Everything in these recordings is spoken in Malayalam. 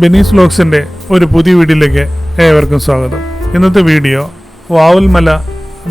ബെനീസ് ലോക്സിന്റെ ഒരു പുതിയ വീഡിയോയിലേക്ക് ഏവർക്കും സ്വാഗതം. ഇന്നത്തെ വീഡിയോ വാവൽമല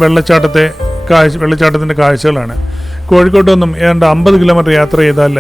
വെള്ളച്ചാട്ടത്തെ കാഴ്ച വെള്ളച്ചാട്ടത്തിന്റെ കാഴ്ചകളാണ്. കോഴിക്കോട്ട് നിന്നും ഏതാണ്ട് അമ്പത് കിലോമീറ്റർ യാത്ര ചെയ്താൽ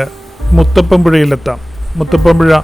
മുത്തപ്പമ്പുഴയിലെത്താം മുത്തപ്പമ്പുഴ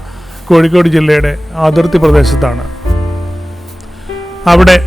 കോഴിക്കോട് ജില്ലയുടെ അതിർത്തി പ്രദേശത്താണ്. അവിടെ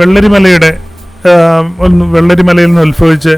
വെള്ളരിമലയുടെ വെള്ളരിമലയിൽ നിന്ന് ഉത്ഭവിച്ച്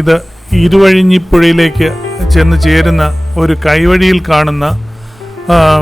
ഇത് ഇരുവഴിഞ്ഞിപ്പുഴയിലേക്ക് ചെന്ന് ചേരുന്ന ഒരു കൈവഴിയിൽ കാണുന്ന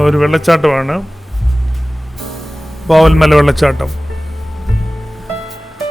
ഒരു വെള്ളച്ചാട്ടമാണ്. പാവൽമല വെള്ളച്ചാട്ടം.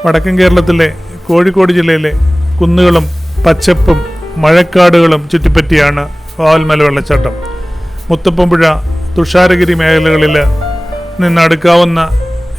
വടക്കൻ കേരളത്തിലെ കോഴിക്കോട് ജില്ലയിലെ കുന്നുകളും പച്ചപ്പും മഴക്കാടുകളും ചുറ്റിപ്പറ്റിയാണ് പാവൽമല വെള്ളച്ചാട്ടം. മുത്തപ്പമ്പുഴ തുഷാരഗിരി മേഖലകളിൽ നിന്നടുക്കാവുന്ന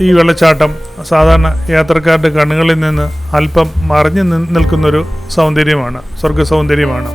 ഈ വെള്ളച്ചാട്ടം സാധാരണ യാത്രക്കാരുടെ കണ്ണുകളിൽ നിന്ന് അല്പം മറിഞ്ഞു നിൽക്കുന്നൊരു സൗന്ദര്യമാണ് സ്വർഗ സൗന്ദര്യമാണ്.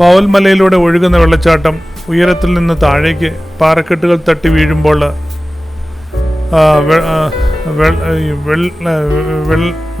പാവൽമലയിലൂടെ ഒഴുകുന്ന വെള്ളച്ചാട്ടം ഉയരത്തിൽ നിന്ന് താഴേക്ക് പാറക്കെട്ടുകൾ തട്ടി വീഴുമ്പോൾ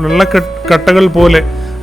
വെള്ളക്കട്ടകൾ പോലെ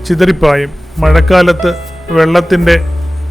ചിതറിപ്പായും. മഴക്കാലത്ത് വെള്ളത്തിന്റെ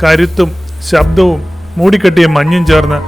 കരുത്തും ശബ്ദവും മൂടിക്കെട്ടിയ മഞ്ഞും ചേർന്ന്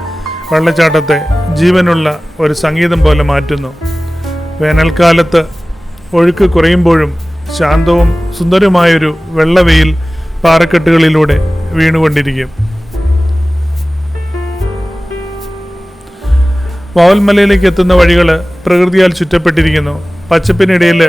വെള്ളച്ചാട്ടത്തെ ജീവനുള്ള ഒരു സംഗീതം പോലെ മാറ്റുന്നു. വേനൽക്കാലത്ത് ഒഴുക്ക് കുറയുമ്പോഴും ശാന്തവും സുന്ദരവുമായൊരു വെള്ളവെയിൽ പാറക്കെട്ടുകളിലൂടെ വീണുകൊണ്ടിരിക്കും. വാവൽമലയിലേക്ക് എത്തുന്ന വഴികൾ പ്രകൃതിയാൽ ചുറ്റപ്പെട്ടിരിക്കുന്നു. പച്ചപ്പിനിടയിൽ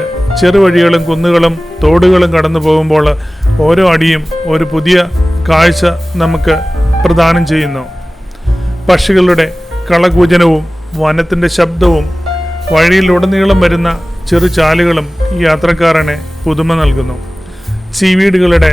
ചെറുവഴികളും കുന്നുകളും തോടുകളും കടന്നു പോകുമ്പോൾ ഓരോ അടിയും ഒരു പുതിയ കാഴ്ച നമുക്ക് പ്രദാനം ചെയ്യുന്നു. പക്ഷികളുടെ കളകൂജനവും വനത്തിന്റെ ശബ്ദവും വഴിയിലുടനീളം വരുന്ന ചെറു ചാലുകളും യാത്രക്കാരനെ പുതുമ നൽകുന്നു. ചീവീടുകളുടെ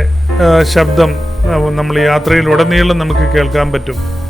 ശബ്ദം നമ്മൾ യാത്രയിലുടനീളം നമുക്ക് കേൾക്കാൻ പറ്റും.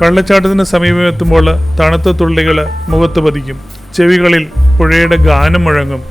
വെള്ളച്ചാട്ടത്തിന് സമീപം എത്തുമ്പോൾ തണുത്ത തുള്ളികൾ മുഖത്ത് പതിക്കും. ചെവികളിൽ പുഴയുടെ ഗാനം മുഴങ്ങും.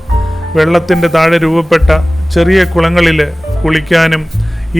വെള്ളത്തിന്റെ താഴെ രൂപപ്പെട്ട ചെറിയ കുളങ്ങളിൽ കുളിക്കാനും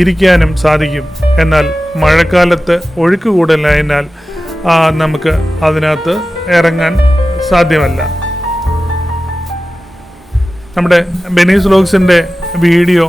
ഇരിക്കാനും സാധിക്കും. എന്നാൽ മഴക്കാലത്ത് ഒഴുക്ക് കൂടുതലായതിനാൽ നമുക്ക് അതിനകത്ത് ഇറങ്ങാൻ സാധ്യമല്ല. നമ്മുടെ ബെനീസ് വ്ലോഗ്സിന്റെ വീഡിയോ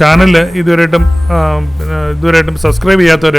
ചാനൽ ഇതുവരെയായിട്ടും ഇതുവരെയായിട്ടും സബ്സ്ക്രൈബ് ചെയ്യാത്തവർ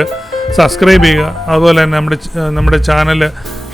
സബ്സ്ക്രൈബ് ചെയ്യുക. അതുപോലെ തന്നെ നമ്മുടെ നമ്മുടെ ചാനൽ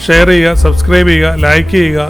ഷെയർ ചെയ്യുക സബ്സ്ക്രൈബ് ചെയ്യുക ലൈക്ക് ചെയ്യുക.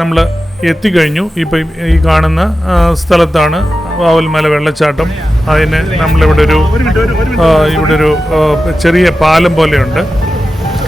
നമ്മൾ എത്തിക്കഴിഞ്ഞു. ഇപ്പം ഈ കാണുന്ന സ്ഥലത്താണ് വാവൽമല വെള്ളച്ചാട്ടം. അതിന് നമ്മളിവിടെ ഒരു ഇവിടെ ഒരു ചെറിയ പാലം പോലെയുണ്ട്.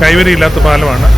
കൈവരിയില്ലാത്ത പാലമാണ്.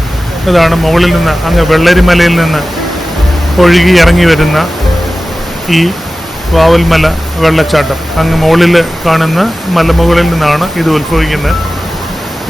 ഇതാണ് മുകളിൽ നിന്ന് അങ്ങ് വെള്ളരിമലയിൽ നിന്ന് ഒഴുകി ഇറങ്ങി വരുന്ന ഈ വാവൽമല വെള്ളച്ചാട്ടം. അങ്ങ് മുകളിൽ കാണുന്ന മലമുകളിൽ നിന്നാണ് ഇത് ഉത്ഭവിക്കുന്നത്.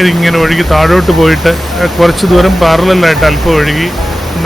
ഇതിങ്ങനെ ഒഴുകി താഴോട്ട് പോയിട്ട് കുറച്ച് ദൂരം പാരലായിട്ട് അല്പം ഒഴുകി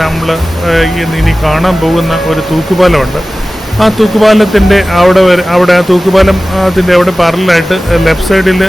നമ്മൾ ഇനി കാണാൻ പോകുന്ന ഒരു തൂക്കുപാലമുണ്ട്. ആ തൂക്കുപാലത്തിന്റെ അവിടെ വരെ അവിടെ ആ തൂക്കുപാലം അതിന്റെ അവിടെ പാരലായിട്ട് ലെഫ്റ്റ് സൈഡിൽ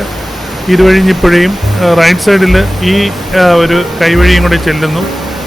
ഇരുവഴിഞ്ഞിപ്പുഴയും റൈറ്റ് സൈഡിൽ ഈ ഒരു കൈവഴിയും കൂടെ ചെല്ലുന്നു.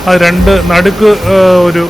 ആ രണ്ട് നടുക്ക് ഒരു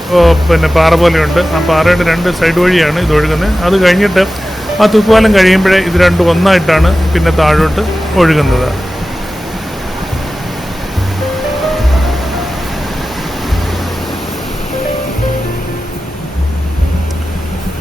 പിന്നെ പാറ പോലെയുണ്ട്. ആ പാറയുടെ രണ്ട് സൈഡ് വഴിയാണ് ഇത് ഒഴുകുന്നത്. അത് കഴിഞ്ഞിട്ട് ആ തൂക്കുപാലം കഴിയുമ്പോഴേ ഇത് രണ്ടും ഒന്നായിട്ടാണ് പിന്നെ താഴോട്ട് ഒഴുകുന്നത്.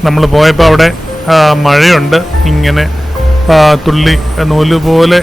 നമ്മൾ പോയപ്പോൾ അവിടെ മഴയുണ്ട്. ഇങ്ങനെ തുള്ളി നൂൽ പോലെ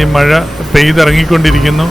ഈ മഴ പെയ്തിറങ്ങിക്കൊണ്ടിരിക്കുന്നു.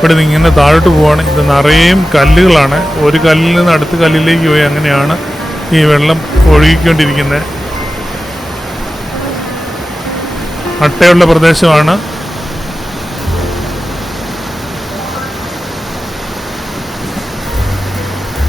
ഇവിടെ ഇങ്ങനെ താഴോട്ട് പോവാണ്. ഇത് നിറയും കല്ലുകളാണ്. ഒരു കല്ലിൽ നിന്ന് അടുത്ത കല്ലിലേക്ക് പോയി അങ്ങനെയാണ് ഈ വെള്ളം ഒഴുകിക്കൊണ്ടിരിക്കുന്നത് അട്ടയുള്ള പ്രദേശമാണ്.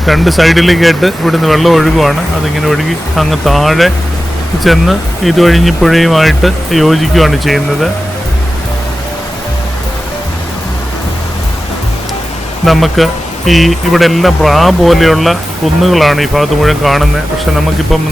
രണ്ട് സൈഡിലേക്കായിട്ട് ഇവിടുന്ന് വെള്ളം ഒഴുകുവാണ്. അതിങ്ങനെ ഒഴുകി അങ്ങ് താഴെ ചെന്ന് ഇതൊഴിഞ്ഞിപ്പുഴയുമായിട്ട് യോജിക്കുകയാണ് ചെയ്യുന്നത്. നമുക്ക് ഈ ഇവിടെ എല്ലാം പ്രാ പോലെയുള്ള കുന്നുകളാണ് ഈ ഭാഗത്ത് മുഴുവൻ കാണുന്നത്. പക്ഷെ നമുക്കിപ്പം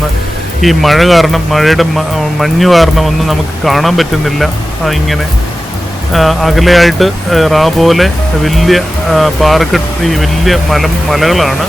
ഈ മഴ കാരണം മഴയുടെ മഞ്ഞ് കാരണം ഒന്നും നമുക്ക് കാണാൻ പറ്റുന്നില്ല. ഇങ്ങനെ അകലെയായിട്ട് റാ പോലെ വലിയ പാറക്കെട്ട് ഈ വലിയ മല മലകളാണ്.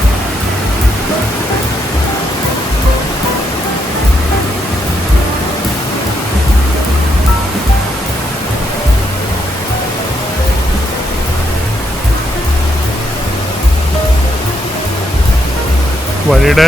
വഴിയുടെ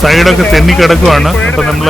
സൈഡൊക്കെ തെന്നിക്കിടക്കുവാണ്. അപ്പം നമ്മൾ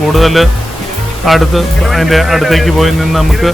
കൂടുതൽ അടുത്ത് അതിന്റെ അടുത്തേക്ക് പോയി നിന്ന് നമുക്ക്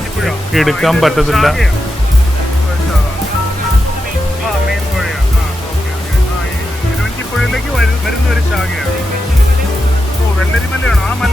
എടുക്കാൻ പറ്റത്തില്ല. ഒരു ഓ ആ മല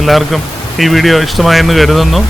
എല്ലാവർക്കും ഈ വീഡിയോ ഇഷ്ടമായെന്ന് കരുതുന്നു.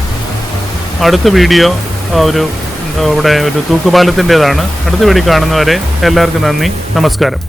അടുത്ത വീഡിയോ ഒരു ഇവിടെ ഒരു തൂക്കുപാലത്തിന്റെതാണ്. അടുത്ത വീഡിയോ കാണുന്നവരെ എല്ലാവർക്കും നന്ദി. നമസ്കാരം.